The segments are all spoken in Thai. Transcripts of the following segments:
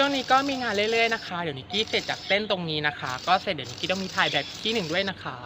่วงนี้ก็มีงานเรื่อยๆนะคะเดี๋ยวนิกกี้เสร็จจากเต้นตรงนี้นะคะ ก็เสร็จเดี๋ยวนิกกี้ต้องมีถ่ายแบบที่หนึ่งด้วยนะคะ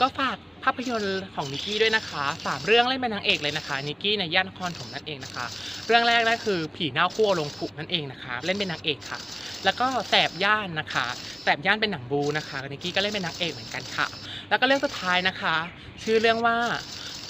ก็ฝากภาพยนตร์ของนิกกี้ด้วยนะคะสามเรื่องเล่นเป็นนางเอกเลยนะคะนิกกี้ในย่านนครถมนั่นเองนะคะ เรื่องแรกนั่นคือผีหน้าคู่ลงผุนั่นเองนะคะ เล่นเป็นนางเอกค่ะ แล้วก็แสบย่านนะคะแสบย่านเป็นหนังบูนะคะนิกกี้ก็เล่นเป็นนางเอกเหมือนกันค่ะ แล้วก็เรื่องสุดท้ายนะคะ ชื่อเรื่องว่า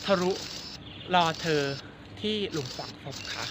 ทะรุรอเธอที่หลุมฝังศพค่ะ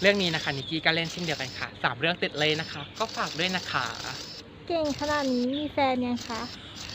เรื่องนี้นะคะนิกกี้ก็เล่นเช่นเดียวกันค่ะสามเรื่องติดเลยนะคะ ก็ฝากด้วยนะคะ เก่งขนาดนี้มีแฟนยังคะ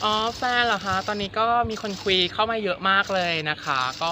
อ๋อแฟนเหรอคะ ตอนนี้ก็มีคนคุยเข้ามาเยอะมากเลยนะคะ ก็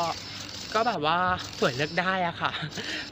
ก็แบบว่าสวยเลือกได้อะค่ะ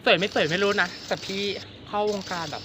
สวยไม่สวยไม่รู้นะ แต่พี่เข้าวงการแบบ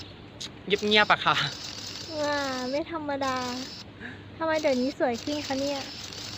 เงียบๆอะค่ะว้าไม่ธรรมดาทำไมเดี๋ยวนี้สวยขึ้นคะเนี่ย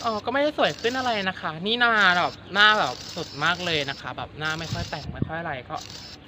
อ๋อก็ไม่ได้สวยขึ้นอะไรนะคะ นี่หน้าแบบหน้าแบบสดมากเลยนะคะ แบบหน้าไม่ค่อยแต่งไม่ค่อยอะไรก็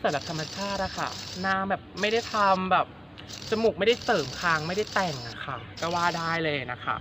สวยแบบธรรมชาติอะค่ะหน้าแบบไม่ได้ทำแบบจมูกไม่ได้เสริมคางไม่ได้แต่งอะค่ะ ก็ว่าได้เลยนะคะ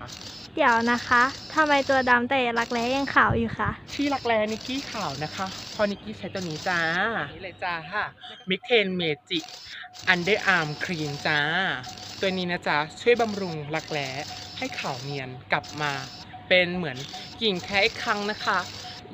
เดี๋ยวนะคะทำไมตัวดำแต่รักแร้ยังขาวอยู่คะที่รักแร้นิกกี้ขาวนะคะเพอนิกกี้ใช้ตัวนี้จ้านี่เลยจ้าค่ะมิกเทนเมจิอันเดอร์อาร์มครีมจ้า ตัวนี้นะจ๊ะช่วยบำรุงรักแร้ให้ขาวเนียนกลับมา เป็นเหมือนกิ่งแค่อีกครั้งนะคะ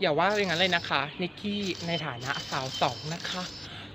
อย่าว่าอย่างนั้นเลยนะคะนิกกี้ในฐานะสาวสองนะคะ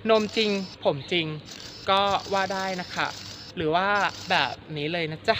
นมจริง ผมจริง ก็ว่าได้นะคะ หรือว่าแบบนี้เลยนะจ๊ะ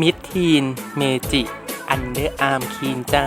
มิดทีน เมจิ อันเดอร์อาร์มครีมจ้า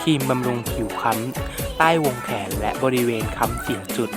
ครีมบำรุงผิวค้ำใต้วงแขนและบริเวณค้ำเสียจุด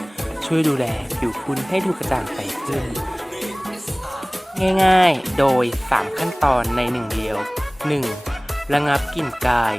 ช่วยดูแลผิวคุณให้ดูกระจ่างใสขึ้น ง่ายๆ โดย 3 ขั้นตอนในหนึ่งเดียว 1. ระงับกลิ่นกาย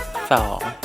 2.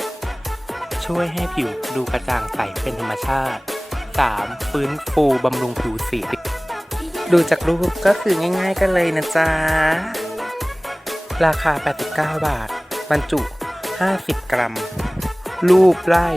ช่วยให้ผิวดูกระจ่างใสเป็นธรรมชาติ 3. ฟื้นฟูบำรุงผิวสีดูจากรูปก็คือง่ายๆกันเลยนะจ๊ะ ราคา 89 บาท บรรจุ 50 กรัม รูปไล่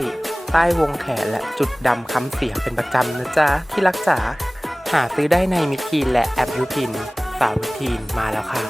ใต้วงแขนและจุดดำค้ำเสียเป็นประจำนะจ๊ะ ที่รักจ๋าหาซื้อได้ในมิทีนและแอปยูพินสาววิทีนมาแล้วค่ะ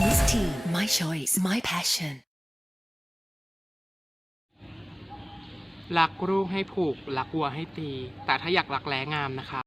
Miss T, my choice, my passion. รักลูกให้ผูก รักวัวให้ตี แต่ถ้าอยากรักแร้งามนะคะ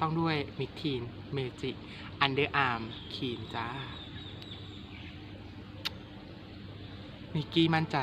ต้องด้วยมิทีนเมจิอันเดอร์อาร์มคีนจ้านิกกี้มั่นใจ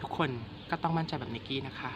ทุกคนก็ต้องมั่นใจแบบนิกกี้นะคะ